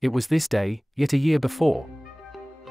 It was this day, yet a year before.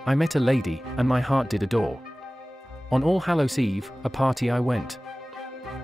I met a lady, and my heart did adore. On All Hallows Eve, a party I went.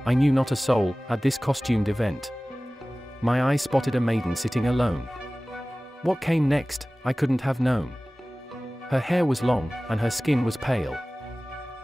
I knew not a soul, at this costumed event. My eye spotted a maiden sitting alone. What came next, I couldn't have known. Her hair was long, and her skin was pale.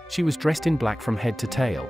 She was dressed in black from head to tail.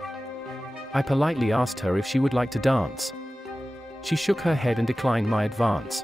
I politely asked her if she would like to dance. She shook her head and declined my advance.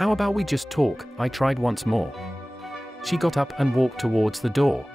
How about we just talk? I tried once more. She got up and walked towards the door.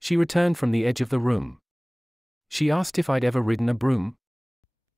She returned from the edge of the room. She asked if I'd ever ridden a broom.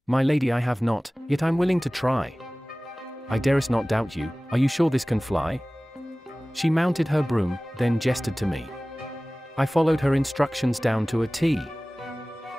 My lady, I have not, yet I'm willing to try. I darest not doubt you, are you sure this can fly? She mounted her broom, then gestured to me. I followed her instructions down to a T.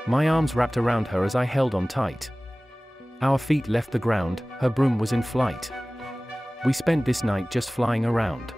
My arms wrapped around her as I held on tight. Our feet left the ground, her broom was in flight. We spent this night just flying around.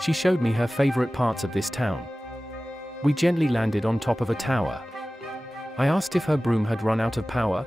She showed me her favorite parts of this town. We gently landed on top of a tower. I asked if her broom had run out of power.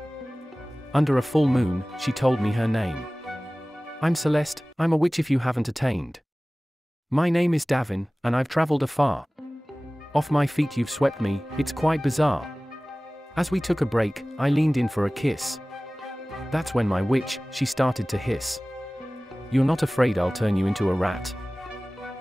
Under a full moon, she told me her name. I'm Celeste, I'm a witch if you haven't attained. My name is Davin, and I've traveled afar. Off my feet you've swept me, it's quite bizarre. As we took a break, I leaned in for a kiss. That's when my witch, she started to hiss. You're not afraid I'll turn you into a rat.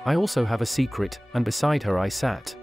I also have a secret, and beside her I sat.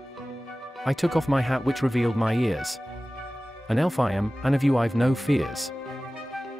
I took off my hat which revealed my ears. An elf I am, and of you I've no fears.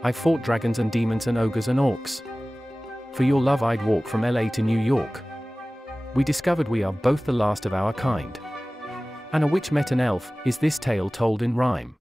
I've fought dragons and demons and ogres and orcs. For your love I'd walk from LA to New York. We discovered we are both the last of our kind. And a witch met an elf, is this tale told in rhyme?